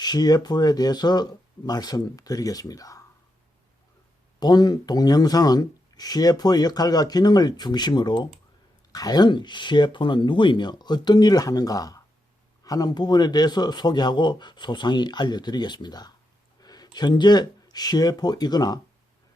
CFO에 대해서 말씀드리겠습니다. 본 동영상은 CFO의 역할과 기능을 중심으로 과연 CFO는 누구이며 어떤 일을 하는가 하는 부분에 대해서 소개하고 소상히 알려드리겠습니다. 현재 CFO이거나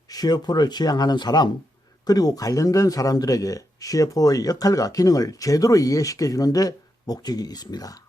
CFO를 지향하는 사람 그리고 관련된 사람들에게 CFO의 역할과 기능을 제대로 이해시켜 주는데 목적이 있습니다.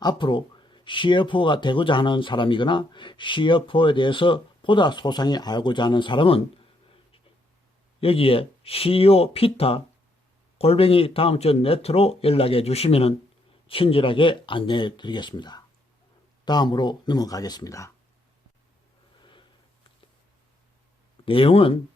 앞으로 CFO가 되고자 하는 사람이거나 CFO에 대해서 보다 소상히 알고자 하는 사람은 여기에 CEO 피타 골뱅이 다음 주 네트로 연락해 주시면 친절하게 안내해 드리겠습니다. 다음으로 넘어가겠습니다. 내용은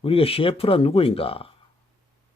우리가 CF란 누구인가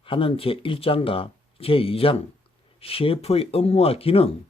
하는 제1장과 제2장 CF의 업무와 기능에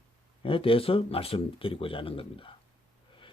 대해서 말씀드리고자 하는 겁니다.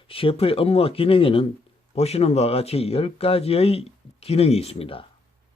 CF의 업무와 기능에는 보시는 바와 같이 10가지의 기능이 있습니다.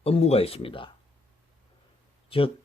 업무가 있습니다. 즉,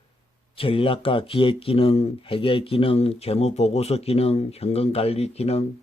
전략과 기획 기능, 회계 기능, 재무 보고서 기능, 현금 관리 기능,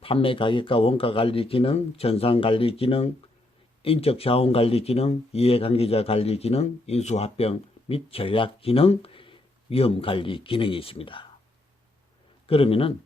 판매 가격과 원가 관리 기능, 전산 관리 기능, 인적 자원 관리 기능, 이해관계자 관리 기능, 인수합병 및 전략 기능, 위험 관리 기능이 있습니다. 그러면은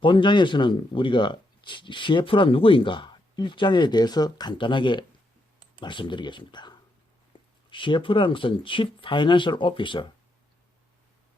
본장에서는 우리가 CF란 누구인가 1장에 대해서 간단하게 말씀드리겠습니다. CF라는 것은 Chief Financial Officer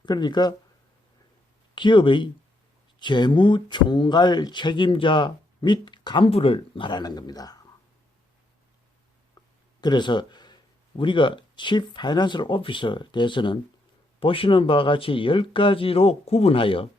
그러니까 기업의 재무 총괄 책임자 및 간부를 말하는 겁니다. 그래서 우리가 Chief Financial Officer 대해서는 보시는 바와 같이 10가지로 구분하여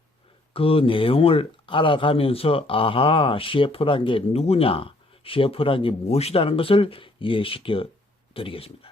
그 내용을 알아가면서 아하 CF란 게 누구냐 CF란 게 무엇이라는 것을 이해시켜 드리겠습니다.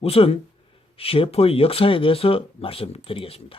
우선 CF의 역사에 대해서 말씀드리겠습니다.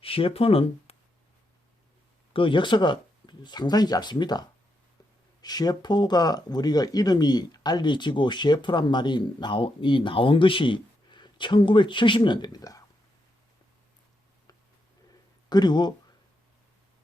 CF는 그 역사가 상당히 짧습니다. CF가 우리가 이름이 알려지고 CF란 말이 나오, 이 나온 것이 1970년대입니다. 그리고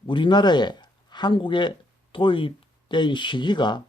우리나라에 한국에 도입된 시기가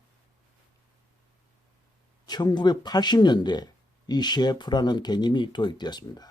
1980년대 이 CF라는 개념이 도입되었습니다.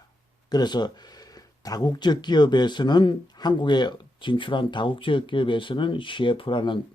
그래서 다국적 기업에서는 한국에 진출한 다국적 기업에서는 CF라는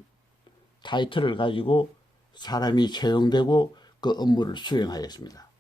타이틀을 가지고 사람이 채용되고 그 업무를 수행하였습니다.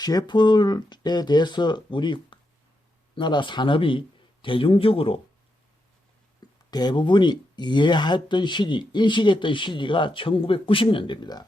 CF에 대해서 우리나라 산업이 대중적으로 대부분이 이해했던 시기, 인식했던 시기가 1990년대입니다.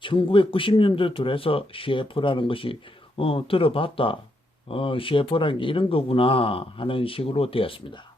1990년대 들어서 CF라는 것이 어, 들어봤다. 어, CF라는 게 이런 거구나 하는 식으로 되었습니다.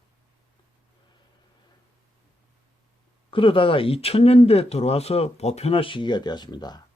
그러다가 2000년대 들어와서 보편화 시기가 되었습니다.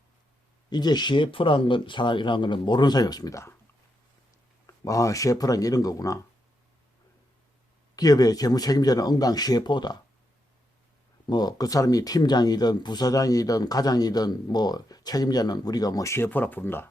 이제 CF라는 건, 사람이라는 것은 모르는 사람이 없습니다. 아, CF라는 게 이런 거구나. 기업의 재무 책임자는 응당 CFO다. 뭐, 그 사람이 팀장이든 부사장이든 가장이든 뭐, 책임자는 우리가 뭐 CF라 부른다.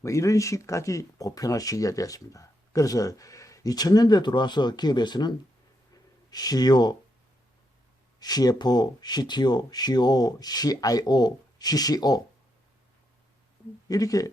뭐 이런 식까지 보편화 시기가 되었습니다. 그래서 2000년대 들어와서 기업에서는 CEO, CFO, CTO, CO, CIO, CCO 이렇게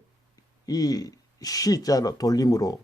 이 C자로 돌림으로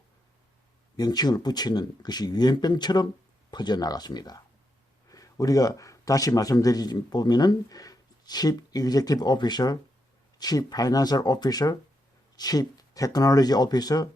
명칭을 붙이는 것이 유행병처럼 퍼져나갔습니다. 우리가 다시 말씀드리 보면은 Chief Executive Officer, Chief Financial Officer, Chief Technology Officer,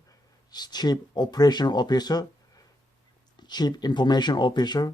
Chief Operational Officer, Chief Information Officer,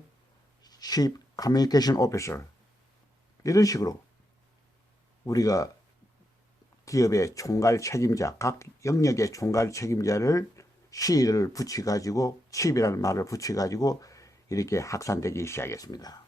Chief Communication Officer 이런 식으로 우리가 기업의 총괄 책임자, 각 영역의 총괄 책임자를 C를 붙여가지고 칩이라는 말을 붙여가지고 이렇게 확산되기 시작했습니다.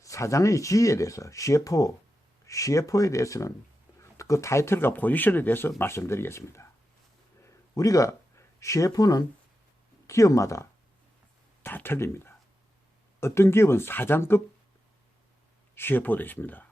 사장의 지위에 대해서 CFO, CFO에 대해서는 그 타이틀과 포지션에 대해서 말씀드리겠습니다. 우리가 CFO는 기업마다 다 틀립니다. 어떤 기업은 사장급 CFO도 있습니다.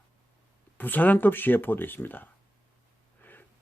부사장급 CFO도 있습니다.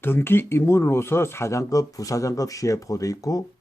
등기 임원으로서 사장급, 부사장급 CFO도 있고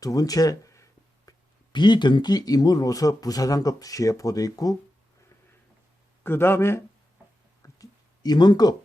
두 번째 비등기 임원으로서 부사장급 CFO도 있고 그 다음에 임원급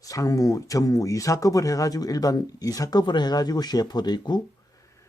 상무, 전무, 이사급을 해가지고 일반 이사급으로 해가지고 CFO도 있고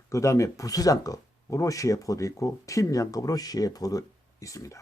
그 다음에 부수장급으로 CFO도 있고 팀장급으로 CFO도 있습니다.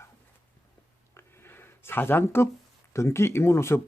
사장급 등기 임원으로서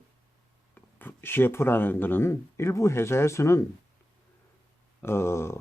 CF라는 것은 일부 회사에서는 어,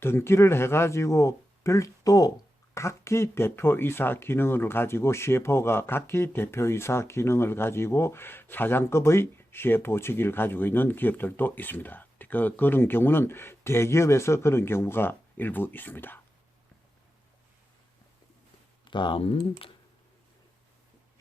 등기를 해가지고 별도 각기 대표이사 기능을 가지고 CFO가 각기 대표이사 기능을 가지고 사장급의 CFO 직위를 가지고 있는 기업들도 있습니다. 그, 그런 경우는 대기업에서 그런 경우가 일부 있습니다. 다음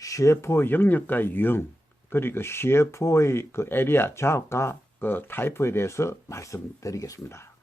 CFO 영역과 유형 그리고 CFO의 그 에리아 작업과 그 타입에 대해서 말씀드리겠습니다.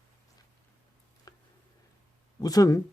우선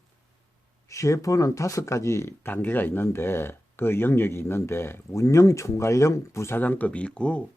CFO는 다섯 가지 단계가 있는데 그 영역이 있는데 운영 총괄형 부사장급이 있고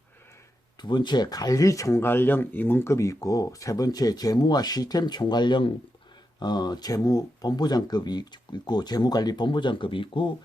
두 번째 관리 총괄형 임원급이 있고 세 번째 재무와 시스템 총괄형 어, 재무 본부장급이 있고 재무관리 본부장급이 있고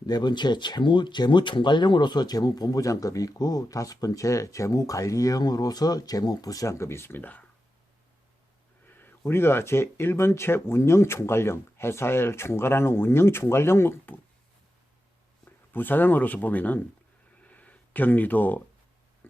네 번째 재무 재무 총괄형으로서 재무 본부장급이 있고 다섯 번째 재무 관리형으로서 재무 부수장급이 있습니다. 우리가 제 1번째 운영 총괄형 회사를 총괄하는 운영 총괄형 부사장으로서 보면은 격리도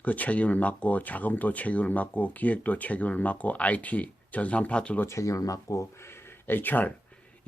그 책임을 맡고 자금도 책임을 맡고 기획도 책임을 맡고 IT 전산 파트도 책임을 맡고 HR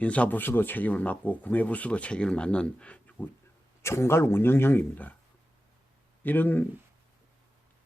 인사부수도 책임을 맡고 구매부수도 책임을 맡는 총괄 운영형입니다. 이런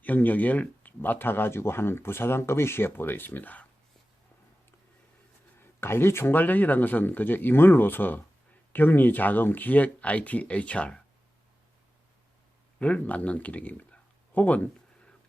영역을 맡아가지고 하는 부사장급의 CFO도 있습니다. 관리 총괄력이라는 것은 그저 임원으로서 격리, 자금, 기획, IT, HR을 맡는 기능입니다. 혹은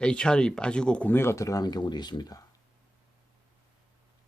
HR이 빠지고 구매가 들어가는 경우도 있습니다.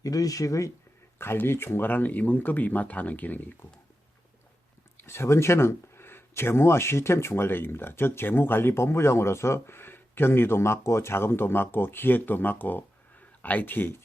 이런 식의 관리 총괄하는 임원급이 맡아 하는 기능이 있고 세 번째는 재무와 시스템 총괄력입니다. 즉 재무관리본부장으로서 격리도 맡고 자금도 맡고 기획도 맡고 IT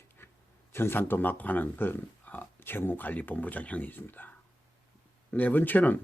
전산도 맡고 하는 그런 아, 재무관리본부장형이 있습니다. 네 번째는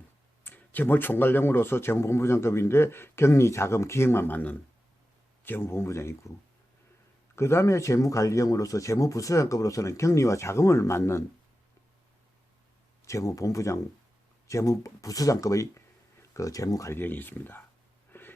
재무총괄령으로서 재무본부장급인데 격리, 자금, 기획만 맡는 재무본부장이 있고 그 다음에 재무관리형으로서 재무부서장급으로서는 격리와 자금을 맡는 재무본부장, 재무부서장급의 그 재무 관리형이 있습니다.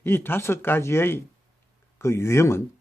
이 다섯 가지의 그 유형은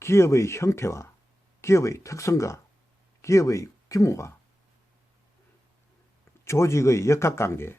기업의 형태와 기업의 특성과 기업의 규모와 조직의 역학관계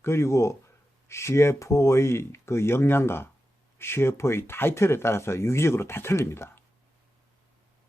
그리고 CFO의 그 역량과 CFO의 타이틀에 따라서 유기적으로 다 틀립니다.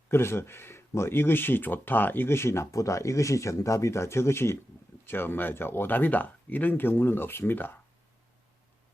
그래서 뭐 이것이 좋다, 이것이 나쁘다, 이것이 정답이다, 저것이 저, 뭐, 저, 오답이다. 이런 경우는 없습니다.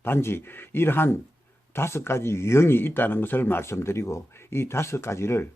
단지 이러한 다섯 가지 유형이 있다는 것을 말씀드리고 이 다섯 가지를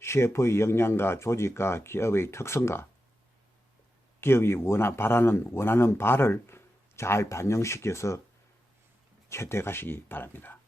CF의 역량과 조직과 기업의 특성과 기업이 원하, 바라는, 원하는 바를 잘 반영시켜서 채택하시기 바랍니다.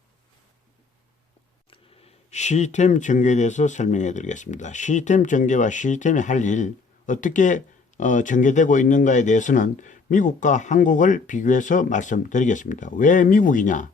시스템 전개에 대해서 설명해 드리겠습니다. 시스템 전개와 시스템이 할 일, 어떻게 어, 전개되고 있는가에 대해서는 미국과 한국을 비교해서 말씀드리겠습니다. 왜 미국이냐?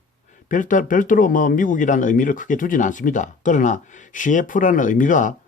별도, 별도로 뭐 미국이라는 의미를 크게 두지는 않습니다. 그러나 CF라는 의미가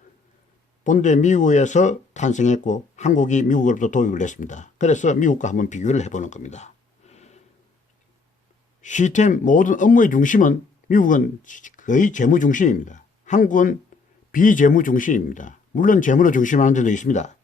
본래 미국에서 탄생했고 한국이 미국으로부터 도입을 했습니다. 그래서 미국과 한번 비교를 해보는 겁니다. 시스템 모든 업무의 중심은 미국은 거의 재무 중심입니다. 한국은 비재무 중심입니다. 물론 재무로 중심하는 데도 있습니다.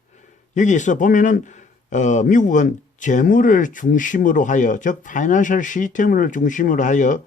여기에서 보면은 어, 미국은 재무를 중심으로 하여 즉 파이낸셜 시스템을 중심으로 하여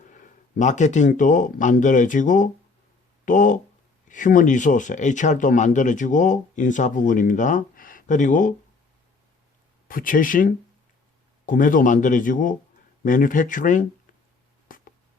마케팅도 만들어지고 또 휴먼 리소스 HR도 만들어지고 인사 부분입니다. 그리고 푸체싱 구매도 만들어지고 매니팩처링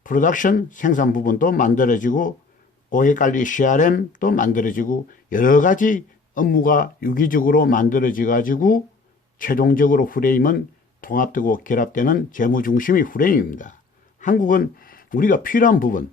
프로덕션 생산 부분도 만들어지고 고객관리 CRM도 만들어지고 여러 가지 업무가 유기적으로 만들어져 가지고 최종적으로 프레임은 통합되고 결합되는 재무 중심의 프레임입니다. 한국은 우리가 필요한 부분,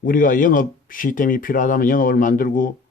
우리가 영업 시스템이 필요하다면 영업을 만들고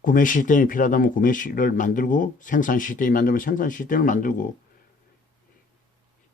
구매 시스템이 필요하다면 구매를 만들고 생산 시스템이 만들면 생산 시스템을 만들고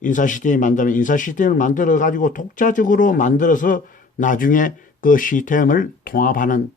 인사 시스템이 만들면 인사 시스템을 만들어 가지고 독자적으로 만들어서 나중에 그 시스템을 통합하는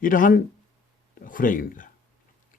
이러한 프레임입니다.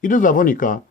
이러다 보니까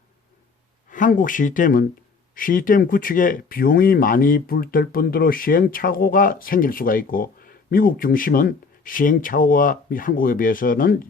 한국 시스템은 시스템 구축에 비용이 많이 불들 뿐더러 시행착오가 생길 수가 있고 미국 중심은 시행착오가 한국에 비해서는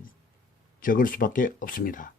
적을 수밖에 없습니다.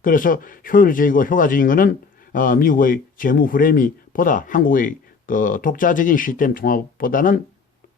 그래서 효율적이고 효과적인 것은 어, 미국의 재무 프레임이 보다 한국의 그 독자적인 시스템 통합보다는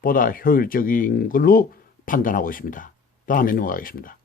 보다 효율적인 걸로 판단하고 있습니다. 다음에 넘어가겠습니다.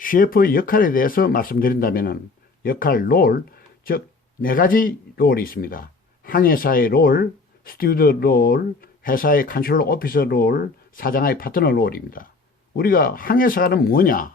CF의 역할에 대해서 말씀드린다면 역할 롤, 즉 네 가지 롤이 있습니다. 항해사의 롤, 스튜디오 롤, 회사의 컨트롤 오피서 롤, 사장의 파트너 롤입니다. 우리가 항해사는 뭐냐?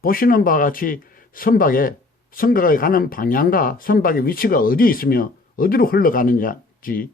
보시는 바와 같이 선박에 선박에 가는 방향과 선박의 위치가 어디에 있으며 어디로 흘러가는지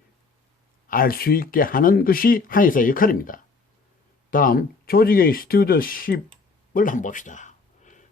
알 수 있게 하는 것이 항해사의 역할입니다. 다음 조직의 스튜디오십을 한번 봅시다.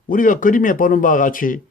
우리가 그림에 보는 바와 같이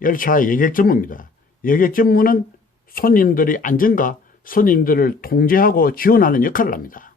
열차의 여객 전무입니다. 여객 전무는 손님들의 안전과 손님들을 통제하고 지원하는 역할을 합니다.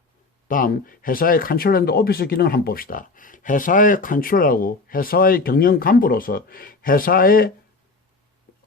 다음 회사의 컨트롤 앤 오피스 기능을 한번 봅시다. 회사의 컨트롤하고 회사의 경영 간부로서 회사의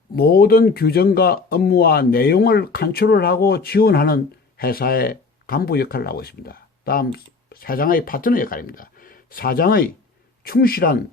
모든 규정과 업무와 내용을 컨트롤하고 지원하는 회사의 간부 역할을 하고 있습니다. 다음 사장의 파트너 역할입니다. 사장의 충실한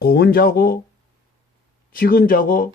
고원자고 직원자고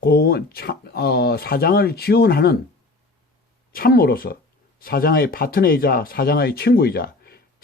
고원, 차, 어, 사장을 지원하는 참모로서 사장의 파트너이자 사장의 친구이자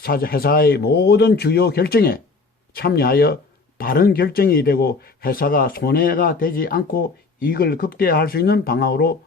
회사의 모든 주요 결정에 참여하여 바른 결정이 되고 회사가 손해가 되지 않고 이익을 극대화할 수 있는 방향으로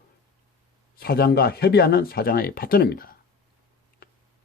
사장과 협의하는 사장의 파트너입니다.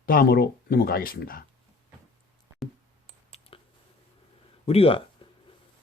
다음으로 넘어가겠습니다. 우리가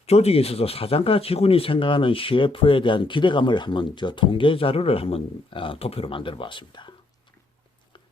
조직에 있어서 사장과 직원이 생각하는 CF에 대한 기대감을 한번 저 통계 자료를 한번 어, 도표로 만들어 봤습니다.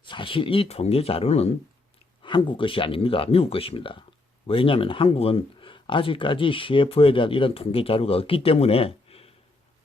사실 이 통계 자료는 한국 것이 아닙니다. 미국 것입니다. 왜냐하면 한국은 아직까지 CF에 대한 이런 통계 자료가 없기 때문에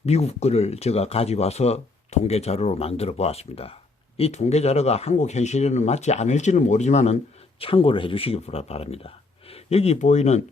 미국 거를 제가 가져와서 통계 자료로 만들어 보았습니다. 이 통계 자료가 한국 현실에는 맞지 않을지는 모르지만은 참고를 해 주시기 바랍니다. 여기 보이는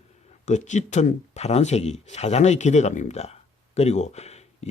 그 짙은 파란색이 사장의 기대감입니다. 그리고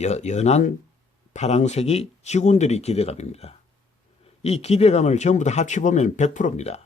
여, 연한 파란색이 직원들의 기대감입니다. 이 기대감을 전부 다 합쳐보면 100%입니다.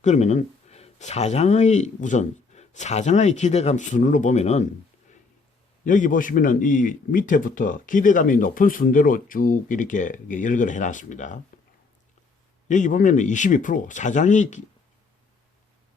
그러면은 사장의 우선 사장의 기대감 순으로 보면은 여기 보시면은 이 밑에부터 기대감이 높은 순대로 쭉 이렇게 열거를 해놨습니다. 여기 보면은 22% 사장이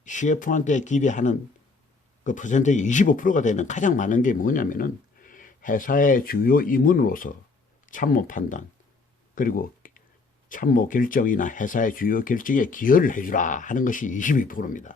CF한테 기대하는 그 퍼센트가 25%가 되는 가장 많은 게 뭐냐면은 회사의 주요 임원으로서 참모 판단 그리고 참모 결정이나 회사의 주요 결정에 기여를 해주라 하는 것이 22%입니다.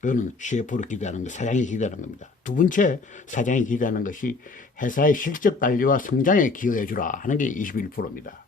그거는 CF로 기대하는 것, 사장이 기대하는 겁니다. 두 번째, 사장이 기대하는 것이 회사의 실적 관리와 성장에 기여해주라 하는 게 21%입니다.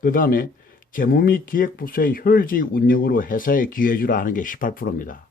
그 다음에 재무 및 기획부서의 효율적 운영으로 회사에 기여해주라 하는 게 18%입니다.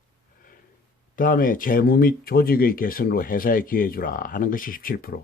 다음에 재무 및 조직의 개선으로 회사에 기여해주라 하는 것이 17%.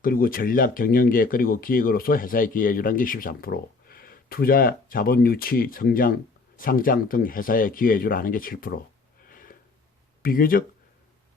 그리고 전략 경영계획 그리고 기획으로서 회사에 기여해주라는 게 13%. 투자, 자본 유치, 성장, 상장 등 회사에 기여해주라 하는 게 7%. 비교적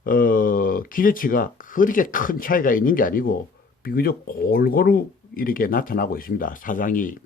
어, 기대치가 그렇게 큰 차이가 있는 게 아니고 비교적 골고루 이렇게 나타나고 있습니다. 사장이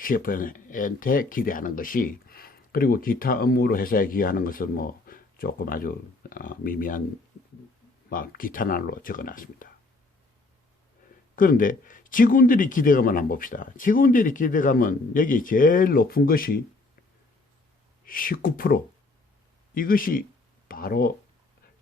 어, CF한테 기대하는 것이 그리고 기타 업무로 회사에 기여하는 것은 뭐 조금 아주 어, 미미한 막 기타 날로 적어놨습니다. 그런데 직원들이 기대감을 한번 봅시다. 직원들이 기대감은 여기 제일 높은 것이 19% 이것이 바로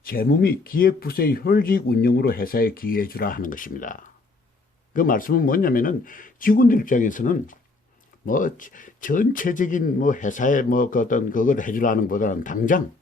재무 및 기획부서의 효율적 운영으로 회사에 기여해 주라 하는 것입니다. 그 말씀은 뭐냐면은 직원들 입장에서는 뭐 전체적인 뭐 회사에 뭐그 어떤 그걸 해주라는 보다는 당장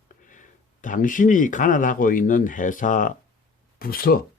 당신이 관할하고 있는 회사 부서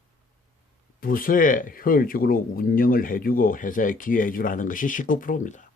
부서에 효율적으로 운영을 해주고 회사에 기여해 주라 하는 것이 19%입니다.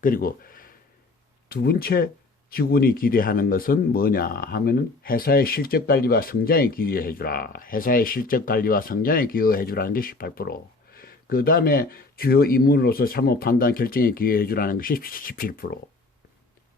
그리고 두 번째 직원이 기대하는 것은 뭐냐 하면은 회사의 실적 관리와 성장에 기여해 주라. 회사의 실적 관리와 성장에 기여해 주라는 게 18%. 그 다음에 주요 임무로서 사무 판단 결정에 기여해 주라는 것이 17%.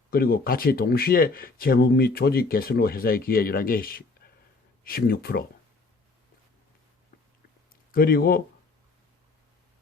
그리고 같이 동시에 재무 및 조직 개선으로 회사에 기여해 주라는 게 16%. 그리고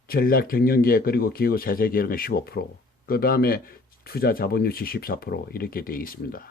전략 경영계획 그리고 기후 세세 계획은 15%. 그 다음에 투자 자본 유치 14% 이렇게 되어 있습니다.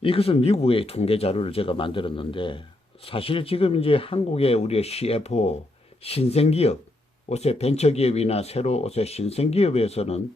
이것은 미국의 통계 자료를 제가 만들었는데 사실 지금 이제 한국의 우리의 CFO 신생기업 옷의 벤처기업이나 새로 옷의 신생기업에서는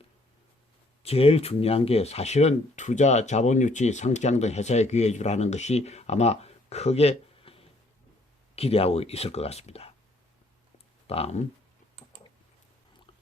제일 중요한 게 사실은 투자 자본 유치 상장 등 회사에 기여해 주라는 것이 아마 크게 기대하고 있을 것 같습니다. 다음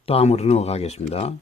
다음으로 넘어가겠습니다.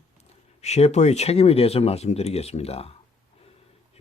셰퍼의 책임에 대해서 말씀드리겠습니다.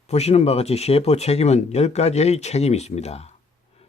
보시는 바와 같이 셰퍼 책임은 10가지의 책임이 있습니다.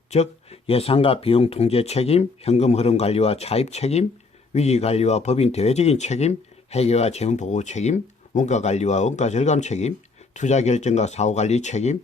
즉 예산과 비용 통제 책임, 현금 흐름 관리와 차입 책임, 위기 관리와 법인 대외적인 책임, 회계와 재무 보고 책임, 원가 관리와 원가 절감 책임, 투자 결정과 사후 관리 책임,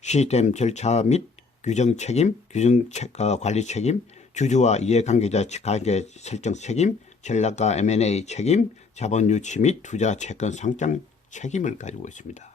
시스템 절차 및 규정 책임, 규정 어, 관리 책임, 주주와 이해관계자 관계 설정 책임, 전략과 M&A 책임, 자본 유치 및 투자 채권 상장 책임을 가지고 있습니다.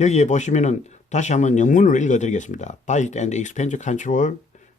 여기에 보시면은 다시 한번 영문으로 읽어드리겠습니다. Budget and Expense Control,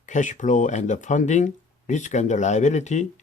Cash Flow and Funding, Risk and Liability,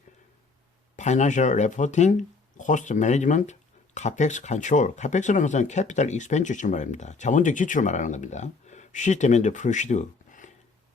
Financial Reporting, Cost Management, CAPEX Control. CAPEX는 것은 Capital Expenditure를 말합니다. 자본적 지출을 말하는 겁니다. System and Procedure,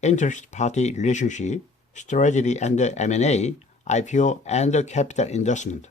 Interest Party Relationship, Strategy and M&A, IPO and Capital Investment.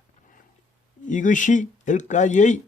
이것이 10가지의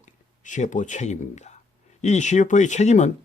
CFO 책임입니다. 이 CFO의 책임은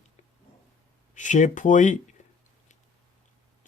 CFO의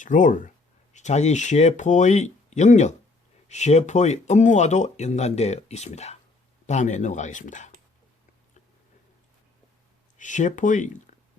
롤, 자기 CFO의 영역, CFO의 업무와도 연관되어 있습니다. 다음에 넘어가겠습니다. CFO의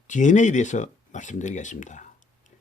DNA에 대해서 말씀드리겠습니다.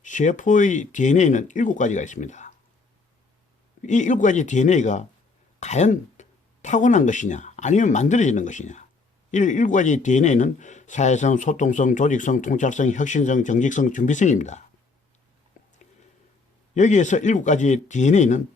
CFO의 DNA는 7가지가 있습니다. 이 7가지 DNA가 과연 타고난 것이냐 아니면 만들어지는 것이냐 이 일곱 가지 DNA는 사회성, 소통성, 조직성, 통찰성, 혁신성, 정직성, 준비성입니다. 여기에서 일곱 가지 DNA는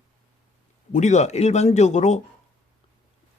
우리가 일반적으로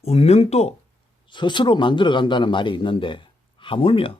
운명도 스스로 만들어 간다는 말이 있는데 하물며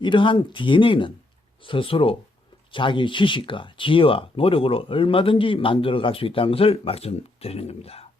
이러한 DNA는 스스로 자기 지식과 지혜와 노력으로 얼마든지 만들어 갈 수 있다는 것을 말씀드리는 겁니다.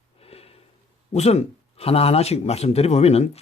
우선 하나하나씩 말씀드려보면은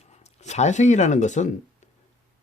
사회생이라는 것은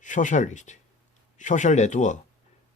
소셜리스트, 소셜 네트워크,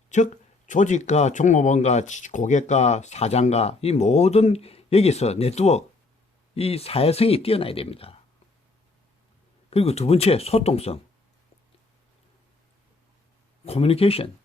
즉 조직과 종업원과 고객과 사장과 이 모든 여기서 네트워크, 이 사회성이 뛰어나야 됩니다. 그리고 두 번째 소통성, 커뮤니케이션,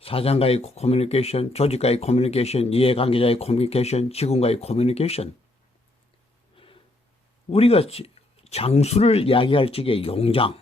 사장과의 커뮤니케이션, 조직과의 커뮤니케이션, 이해관계자의 커뮤니케이션, 직원과의 커뮤니케이션. 우리가 장수를 이야기할 적에 용장,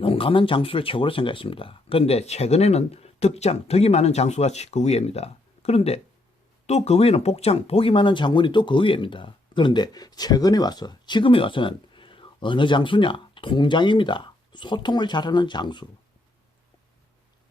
용감한 장수를 최고로 생각했습니다. 그런데 최근에는 덕장, 덕이 많은 장수가 그 위에입니다. 그런데 또 그 위에는 복장, 복이 많은 장군이 또 그 위에입니다. 그런데 최근에 와서, 지금에 와서는 어느 장수냐? 통장입니다. 소통을 잘하는 장수.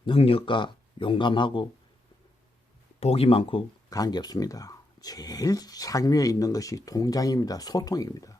능력과 용감하고 복이 많고 관계없습니다. 제일 상위에 있는 것이 통장입니다. 소통입니다.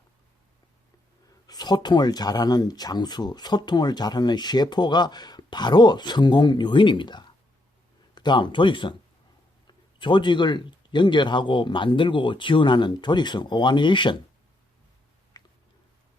소통을 잘하는 장수, 소통을 잘하는 CFO가 바로 성공 요인입니다. 그 다음 조직성. 조직을 연결하고 만들고 지원하는 조직성, 오가니제이션.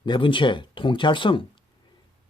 네 번째, 통찰성.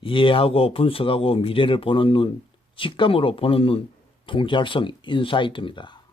이해하고 분석하고 미래를 보는 눈, 직감으로 보는 눈, 통찰성, 인사이트입니다.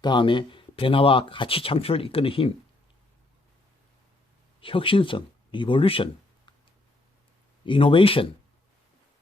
다음에 변화와 가치 창출을 이끄는 힘. 혁신성, 리볼루션, 이노베이션,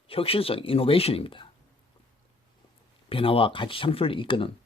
혁신성, 이노베이션입니다. 변화와 가치 창출을 이끄는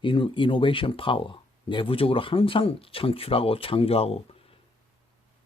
이노, 이노베이션 파워, 내부적으로 항상 창출하고 창조하고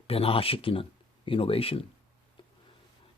변화시키는 이노베이션.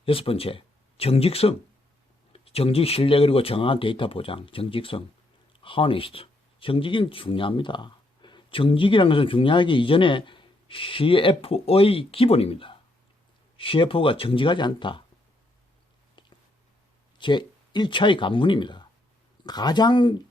여섯 번째, 정직성, 정직 신뢰 그리고 정확한 데이터 보장, 정직성, honest, 정직은 중요합니다. 정직이라는 것은 중요하기 이전에 CFO의 기본입니다. CFO가 정직하지 않다. 제 1차의 관문입니다. 가장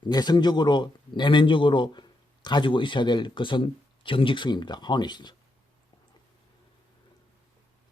내성적으로, 내면적으로 가지고 있어야 될 것은 정직성입니다. honest.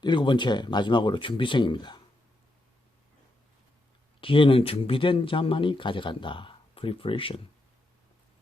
일곱 번째, 마지막으로 준비성입니다. 기회는 준비된 자만이 가져간다. preparation.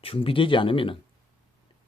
준비되지 않으면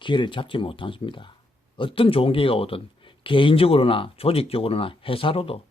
기회를 잡지 못합니다. 어떤 좋은 기회가 오든 개인적으로나 조직적으로나 회사로도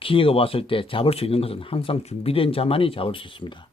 기회가 왔을 때 잡을 수 있는 것은 항상 준비된 자만이 잡을 수 있습니다.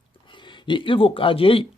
이 일곱 가지의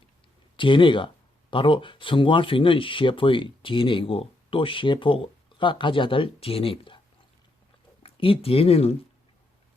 DNA가 바로 성공할 수 있는 CFO의 DNA이고 또 CFO가 가져야 될 DNA입니다. 이 DNA는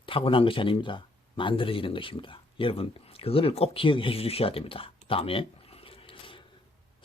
타고난 것이 아닙니다. 만들어지는 것입니다. 여러분, 그거를 꼭 기억해 주셔야 됩니다. 다음에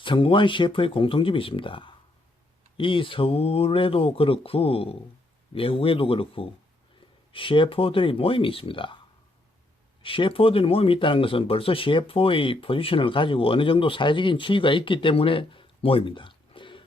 성공한 CFO의 공통점이 있습니다. 이 서울에도 그렇고 외국에도 그렇고 CFO들의 모임이 있습니다. CFO들의 모임이 있다는 것은 벌써 CFO의 포지션을 가지고 어느 정도 사회적인 지위가 있기 때문에 모입니다.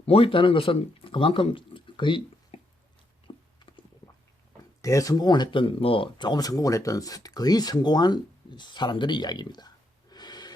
모였다는 것은 그만큼 거의 대성공을 했던 뭐 조금 성공을 했던 거의 성공한 사람들의 이야기입니다.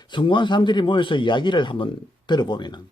성공한 사람들이 모여서 이야기를 한번 들어보면은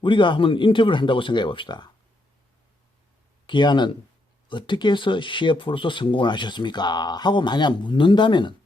우리가 한번 인터뷰를 한다고 생각해 봅시다. 기아는 어떻게 해서 CF로서 성공을 하셨습니까? 하고 만약 묻는다면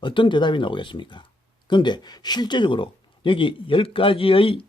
어떤 대답이 나오겠습니까? 그런데 실제적으로 여기 열 가지의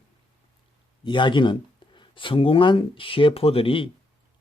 이야기는 성공한 CFO들이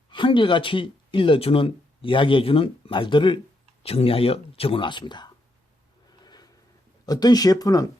한결같이 일러주는, 이야기해주는 말들을 정리하여 적어 놨습니다. 어떤 CF는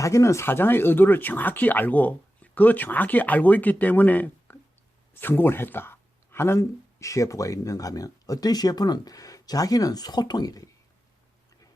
자기는 사장의 의도를 정확히 알고 그 정확히 알고 있기 때문에 성공을 했다 하는 CF가 있는가 하면 어떤 CF는 자기는 소통이 돼.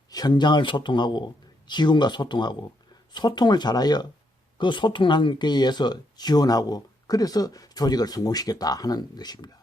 현장을 소통하고 직원과 소통하고 소통을 잘하여 그 소통한 게 의해서 지원하고 그래서 조직을 성공시켰다 하는 것입니다.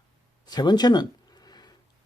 세 번째는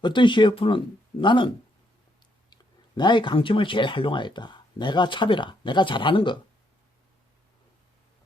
어떤 CF는 나는 나의 강점을 제일 활용하였다. 내가 차별화, 내가 잘하는 거.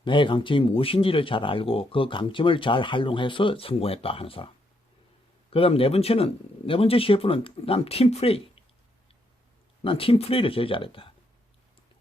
내 강점이 무엇인지를 잘 알고 그 강점을 잘 활용해서 성공했다 하는 사람. 그 다음 네 번째는, 네 번째 CF는 난 팀플레이. 난 팀플레이를 제일 잘했다.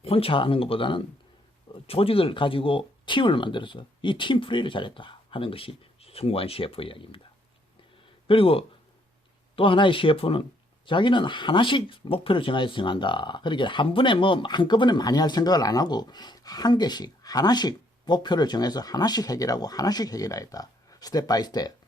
혼자 하는 것보다는 조직을 가지고 팀을 만들어서 이 팀플레이를 잘했다 하는 것이 성공한 CF 이야기입니다. 그리고 또 하나의 CF는 자기는 하나씩 목표를 정해서 정한다. 그러니까 한 번에 뭐 한꺼번에 많이 할 생각을 안 하고 한 개씩, 하나씩 목표를 정해서 하나씩 해결하고 하나씩 해결하였다. 스텝 바이 스텝.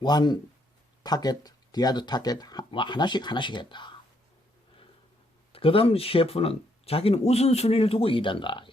one 타겟, the 타겟 하나씩 하나씩 했다. 그 다음 CF는 자기는 우선순위를 두고 일한다.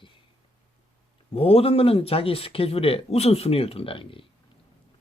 모든 것은 자기 스케줄에 우선순위를 둔다는 게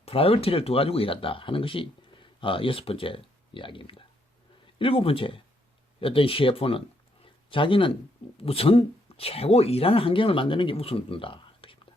프라이어티를 두가지고 일한다 하는 것이 어, 여섯 번째 이야기입니다. 일곱 번째 어떤 CF는 자기는 우선 최고 일하는 환경을 만드는 게 우선 둔다. 것입니다.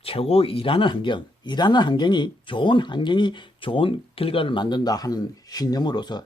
최고 일하는 환경, 일하는 환경이 좋은 환경이 좋은 결과를 만든다 하는 신념으로서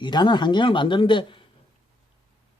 일하는 환경을 만드는데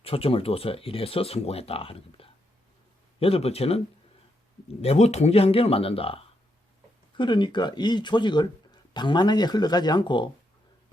초점을 두어서 일해서 성공했다 하는 겁니다. 여덟 번째는 내부 통제 환경을 만든다. 그러니까 이 조직을 방만하게 흘러가지 않고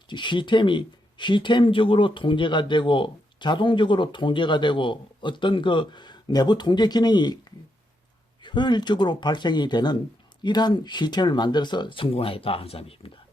시스템이 시스템적으로 통제가 되고 자동적으로 통제가 되고 어떤 그 내부 통제 기능이 효율적으로 발생이 되는 이러한 시스템을 만들어서 성공하였다 하는 사람입니다.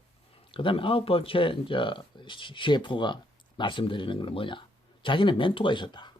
그 다음에 아홉 번째 이제 CFO가 말씀드리는 건 뭐냐. 자기는 멘토가 있었다.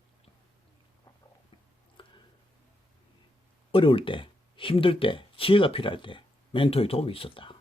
어려울 때, 힘들 때, 지혜가 필요할 때 멘토의 도움이 있었다.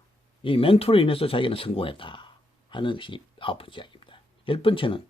이 멘토로 인해서 자기는 성공했다 하는 것이 아홉 번째 이야기입니다. 열 번째는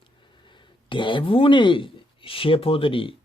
대부분의 CFO들이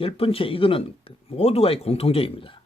열 번째 이거는 모두가의 공통점입니다.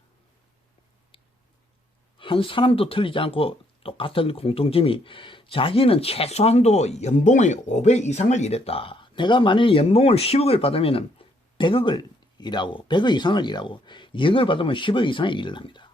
한 사람도 틀리지 않고 똑같은 공통점이 자기는 최소한도 연봉의 5배 이상을 일했다. 내가 만약에 연봉을 10억을 받으면 100억을 일하고 100억 이상을 일하고 2억을 받으면 10억 이상의 일을 합니다.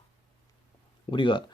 우리가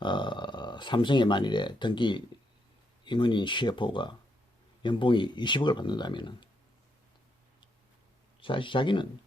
어, 삼성의 만일에 등기 임원인 CFO가 연봉이 20억을 받는다면 사실 자기는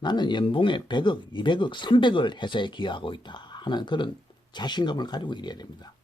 나는 연봉에 100억, 200억, 300억을 회사에 기여하고 있다 하는 그런 자신감을 가지고 일해야 됩니다.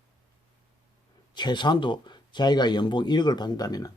최소한도 자기가 연봉 1억을 받는다면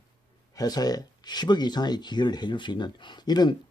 회사에 10억 이상의 기여를 해줄 수 있는 이런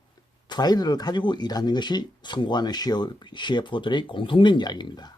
프라이드를 가지고 일하는 것이 성공하는 CFO들의 공통된 이야기입니다.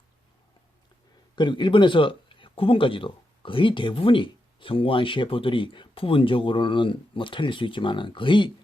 그리고 일본에서 9번까지도 거의 대부분이 성공한 CFO들이 부분적으로는 뭐 틀릴 수 있지만 거의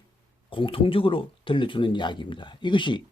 공통적으로 들려주는 이야기입니다. 이것이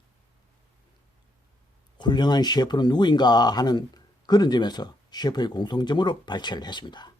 훌륭한 CF는 누구인가 하는 그런 점에서 CF의 공통점으로 발췌를 했습니다.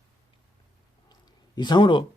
이상으로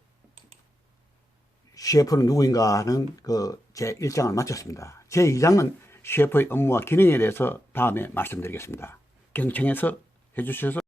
CF는 누구인가 하는 그 제 1장을 마쳤습니다. 제 2장은 CF의 업무와 기능에 대해서 다음에 말씀드리겠습니다. 경청해서 해주셔서